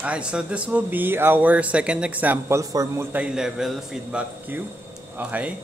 Alright, so this will be our second example for multi-level feedback queue. Okay?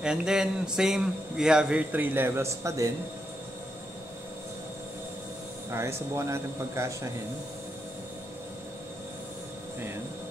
And then, same, we have here three levels pa din. Alright, subukan natin pagkasyahin. Ayan.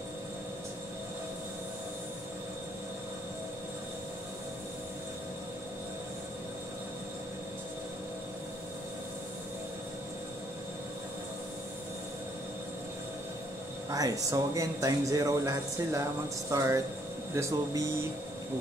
Okay, so again, time 0 lahat sila mag-start. This will be 1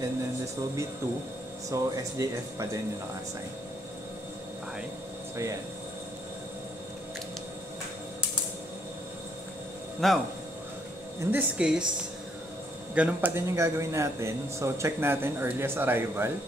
and then this will be 2. So, SJF pa din yung naka-assign. Okay? So, yan. Now, in this case, ganun pa din yung gagawin natin. So, check natin earliest arrival.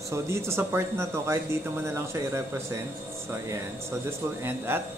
So, dito sa part na to, kahit dito mo na lang siya i-represent. So, yan. So, this will end at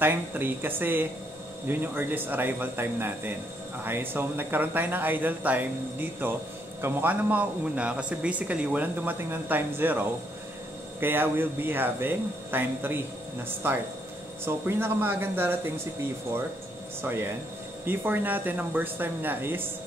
time 3 kasi yun yung earliest arrival time natin. Okay, so nagkaroon tayo ng idle time dito. Kamukha ng mga una kasi basically walang dumating ng time 0. Kaya we'll be having time 3 na start. So pinakamaganda darating si P4. So ayan. P4 natin, ang burst time niya is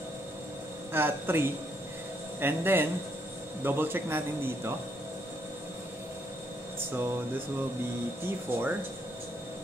uh, 3. And then, double check natin dito. So this will be P4.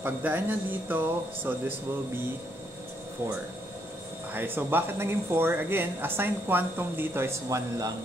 Pagdaan niya dito, so this will be 4. Okay, so bakit naging 4? Again, assigned quantum dito is 1 lang.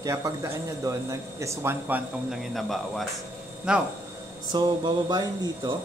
Kaya pagdaan niya doon is 1 quantum lang yung nabawas. Now, so bababa yun dito.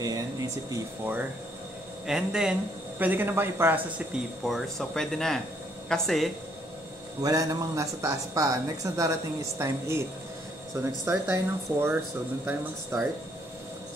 Ayan, yung si P4. And then, pwede ka na ba i-process si P4? So, pwede na. Kasi, wala namang nasa taas pa. Next na darating is time 8. So, nag-start tayo ng 4. So, doon tayo mag-start.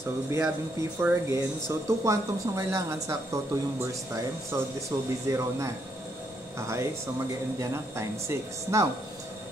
So, we'll be having P4 again. So, 2 quantums yung kailangan. Sakto 2 yung burst time. So, this will be 0 na. Okay? So, mag-end yan ng time 6. Now,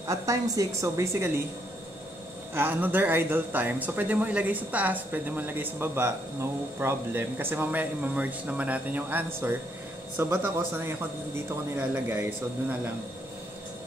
at time 6, so basically, uh, another idle time. So, pwede mo ilagay sa taas, pwede mo ilagay sa baba. No problem. Kasi mamaya i-merge naman natin yung answer. So, ba't ako, sanay ako dito ko nilalagay. So, doon na lang.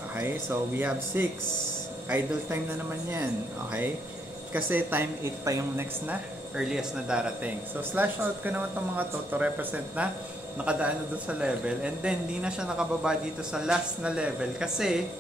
Okay? So, we have 6. Idle time na naman yan. Okay? Kasi time 8 pa yung next na earliest na darating. So, slash out ko naman itong mga to to represent na nakadaan na doon sa level. And then, hindi na siya nakababa dito sa last na level kasi,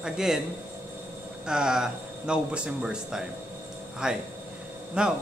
again, uh, naubos yung burst time. Okay. Now,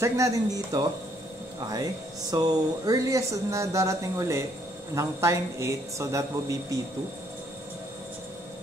check natin dito. Okay. So, earliest na darating uli ng time 8. So, that will be P2.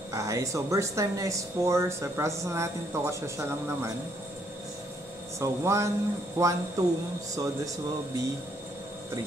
Okay. So, burst time na is 4. So, process na natin to kasi siya lang naman. So, 1 quantum. So, this will be 3.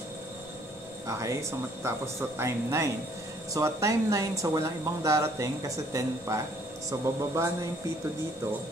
Okay? So, matatapos to time 9. So, at time 9, so walang ibang darating kasi 10 pa. So, bababa na yung P2 dito.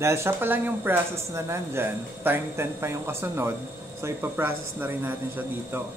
Dahil siya pa lang yung process na nandyan, time 10 pa yung kasunod, so ipaprocess na rin natin siya dito.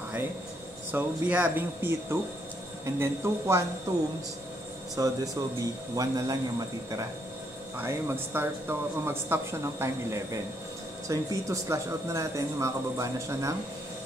Okay? So, we'll be having P2 and then 2 quantums. So, this will be 1 na lang yung matitira ay mag-start to o mag-stop siya ng time 11. So yung P2 slash out na natin, makakababa na siya ng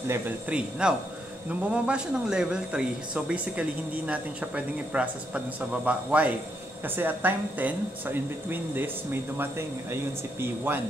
level 3. Now, nung bumaba siya ng level 3, so basically hindi natin siya pwedeng i-process pa dun sa baba. Why? Kasi at time 10, so in between this, may dumating, ayun si P1.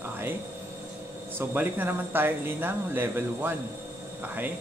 Okay? So balik na naman tayo uli ng level 1. Okay?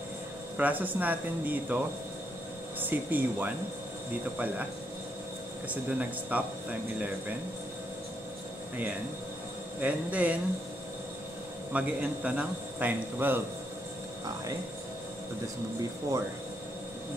Process natin dito si P1. Dito pala. Kasi doon nag-stop, time 11. Ayan. And then, mag end to ng time 12. Okay? So, this will be 4.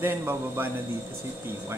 Then, bababa na dito si P1.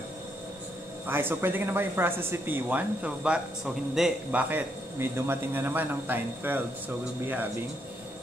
Okay, so pwede ka na ba i-process si P1? So, ba so hindi. Bakit? May dumating na naman ng time 12. So, we'll be having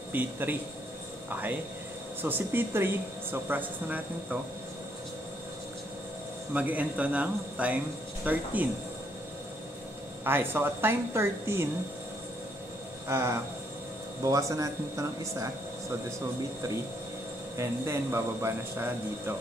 P3. Okay? So, si P3, so process na natin to mag end to ng time 13. Okay, so at time 13, uh, ah, bawasan natin ito ng isa. So this will be 3. And then, bababa na siya dito.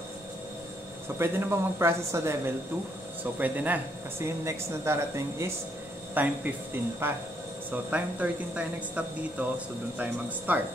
So, pwede na ba mag-process sa level 2? So, pwede na. Kasi yung next na darating is time 15 pa. So, time 13 tayo nag-stop dito. So, doon tayo mag-start.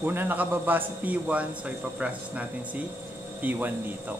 Una nakababa si P1. So, ipaprocess natin si P1 dito.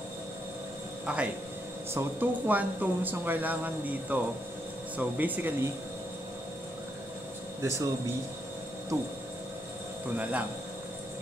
Okay. So, 2 quantums yung kailangan dito. So, basically, this will be 2. 2 na lang.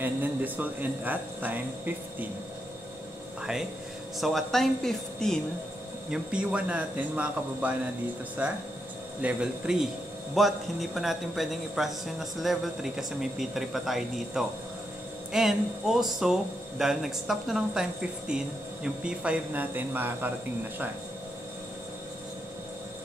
And then this will end at time 15. Okay? So at time 15, yung P1 natin makakababa na dito sa level 3. But hindi pa natin pwedeng i-process yun sa level 3 kasi may P3 pa tayo dito. And also, dahil nag-stop na ng time 15, yung P5 natin makakarating na siya.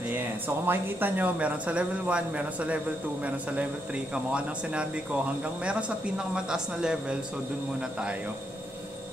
Ayan. So, kung makikita nyo, meron sa level 1, meron sa level 2, meron sa level 3. Kamukha ng sinabi ko, hanggang meron sa pinakamataas na level. So, dun muna tayo.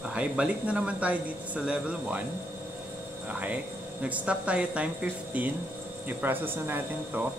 Okay. Balik na naman tayo dito sa level 1. Okay. Nag-stop tayo time 15. I-process na natin to.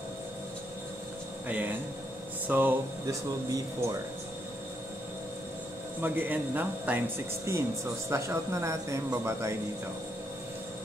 Ayan. So, this will be 4. Mag end ng time 16. So, slash out na natin. Baba tayo dito.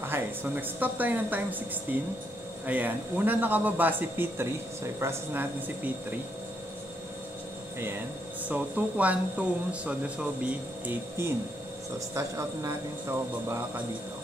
Okay. So, nag-stop tayo ng time 16. Ayan. Una nakababa si P3. So, i-process natin si P3. Ayan. So, 2 quantum. So, this will be 18. So, stash out natin to Baba ka dito.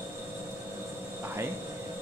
Okay.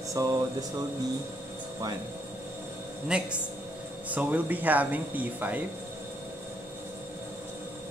So, this will be 1. Next. So, we'll be having P5.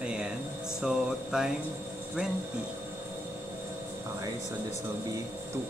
Ayan. So, time 20. Okay. So, this will be 2.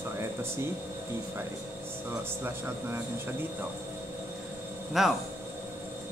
So, eto si P5. So, slash out na natin siya dito. Now,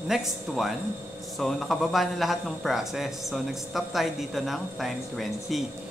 next one, so nakababa na lahat ng process. So, nag-stop tayo dito ng time 20.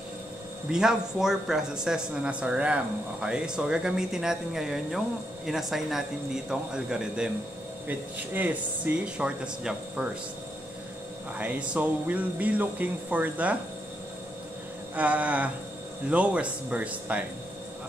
We have four processes na nasa RAM. Okay? So, gagamitin natin ngayon yung inassign natin ditong algorithm which is si shortest job first. Okay? So, we'll be looking for the uh, lowest burst time.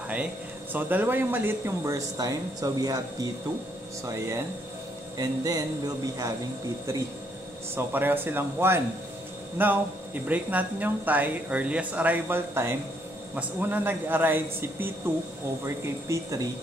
Okay? So, dalawa yung maliit yung burst time. So, we have P2. So, ayan. And then, we'll be having P3. So, pareho silang 1. Now, i-break natin yung tie, earliest arrival time. Mas una nag-arrive si P2 over kay P3.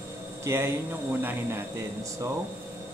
Kaya yun yung unahin natin. So,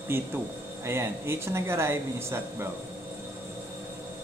P2. Ayan. H na nag-arrive is at 12.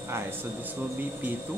Alright, so this will be P2.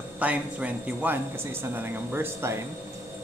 At time 21, kasi isa na lang ang burst time.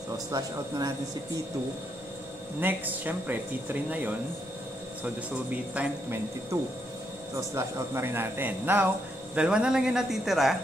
So, slash out na natin si P2. Next, syempre, P3 na yon. So, this will be time 22. So, slash out na rin natin. Now, dalawa na lang yung natitira.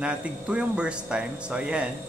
Natig 2 yung burst time. So, ayan.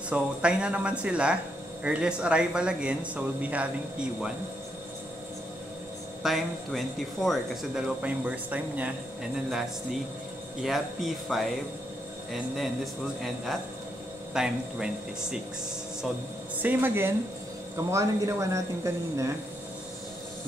So, tie na naman sila. Earliest arrival again. So, we'll be having P1. Time 24. Kasi dalawa pa yung burst time niya. And then lastly, you have P5. And then, this will end at time 26. So, same again. Kamukha ng ginawa natin kanina.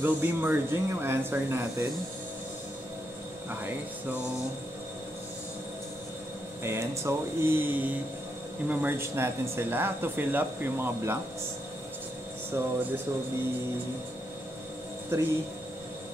We'll be merging yung answer natin. Okay, so ayan, so i i-merge natin sila to fill up yung mga blanks. So, this will be 3.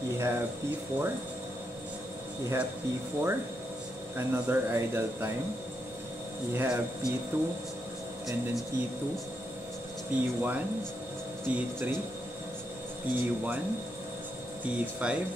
You have P4. You have P4. Another idle time. You have P2 and then P2, P1, P3, P1, P5,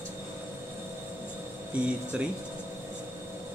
P3,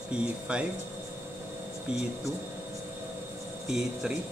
P5, P2, P3,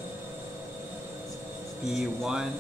P1,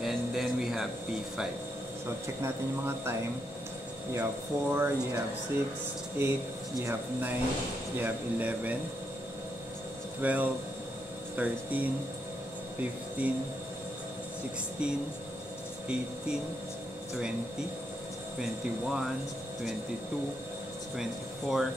and then we have P5. So, check natin yung mga time. You have 4, you have 6, 8, you have 9, you have 11, 12, 13, 15, 16, 18, 20, 21, 22, 24,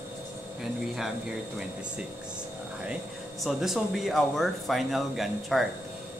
and we have here 26. Okay? So, this will be our final gun chart.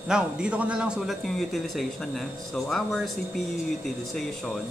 Now, dito ko na lang sulat yung utilization na. So, our CPU utilization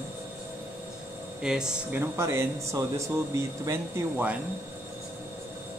is ganun pa rin. So, this will be 21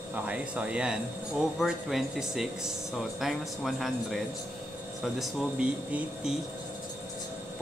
Okay, so ayan. Over 26. So, times 100. So, this will be 80.77.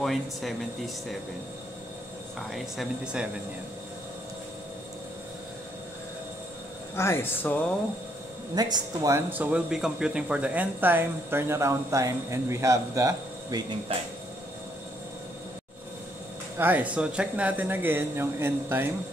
Okay, 77 yan. Okay, so, next one. So, we'll be computing for the end time, turnaround time, and we have the waiting time. Okay, so check natin again yung end time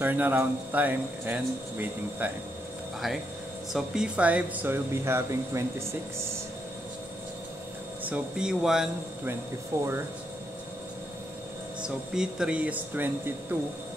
turnaround time and waiting time. Okay? So P5, so you'll be having 26. So P1, 24. So P3 is 22.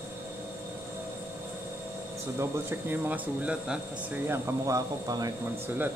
So, double check nyo yung mga sulat, ha? Kasi yan, kamukha ako, pangit magsulat.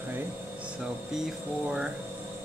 Okay. So, P4,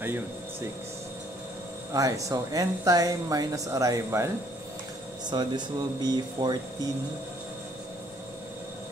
ayun, 6. Okay, so, end time minus arrival. So, this will be 14.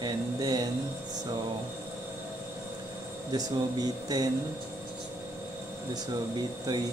And then, so, this will be 10. This will be 3.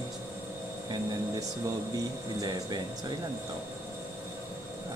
And then, this will be 11. So, ilan to?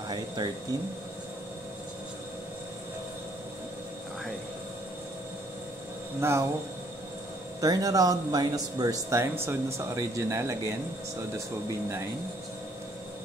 Okay, 13. Okay. Now, turnaround minus burst time. So, dun sa original again. So, this will be 9.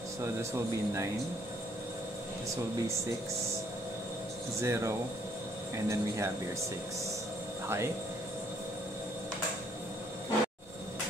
So, this will be 9. This will be 6. 0. And then we have here 6. Okay?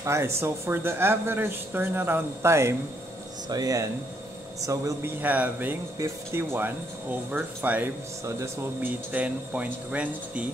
Alright, so for the average turnaround time, so yan, so we'll be having 51 over 5. So this will be 10.20.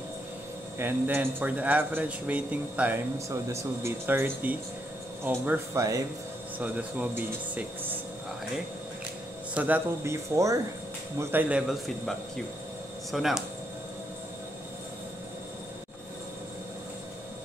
And then for the average waiting time, so this will be 30 over 5. So this will be 6. Okay? So that will be for multi-level feedback queue. So now,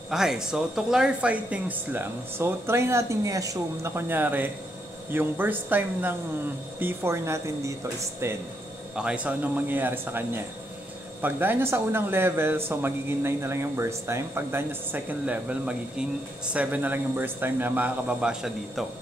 Okay, so to clarify things lang, so try natin i-assume na kunyari, yung burst time ng P4 natin dito is 10. Okay, so anong mangyayari sa kanya? Pagdaan niya sa unang level, so magiging 9 na lang yung burst time. Pagdaan niya sa second level, magiging 7 na lang yung burst time na makakababa siya dito.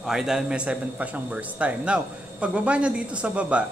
Okay, dahil may 7 pa siyang burst time. Now, pagbaba niya dito sa baba,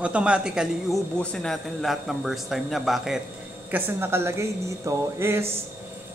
automatically, uubusin natin lahat ng burst time niya. Bakit? Kasi nakalagay dito is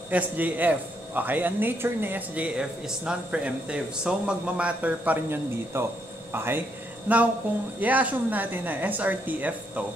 SJF. Okay, ang nature ni SJF is non-preemptive. So, magmamatter pa rin yun dito. Okay? Now, kung i-assume natin na SRTF to,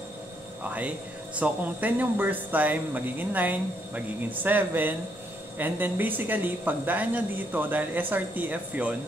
okay? So, kung 10 yung burst time, magiging 9, magiging 7, and then basically, pagdaan niya dito, dahil SRTF yon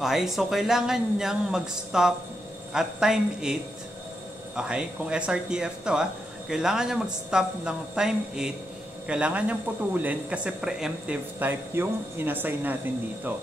okay, so kailangan niyang mag-stop at time 8, okay? Kung SRTF to, ah, kailangan niya mag-stop ng time 8 kailangan niyang putulin kasi preemptive type yung inassign natin dito.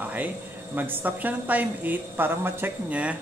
Okay? Mag-stop siya ng time 8 para ma-check niya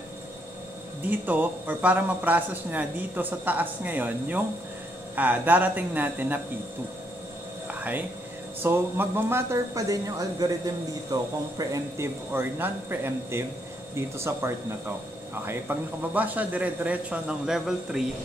dito or para ma-process niya dito sa taas ngayon yung uh, darating natin na P2. Okay? So, magmamatter pa din yung algorithm dito kung preemptive or non-preemptive dito sa part na to. Okay? Pag nakababa siya dire-diretso ng level 3,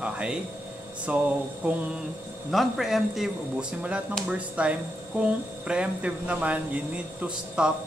okay? So, kung non-preemptive, ubusin mo lahat ng burst time. Kung preemptive naman, you need to stop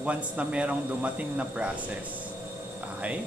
once na merong dumating na process. Okay?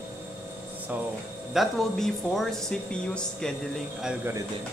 So, that will be for CPU scheduling algorithm.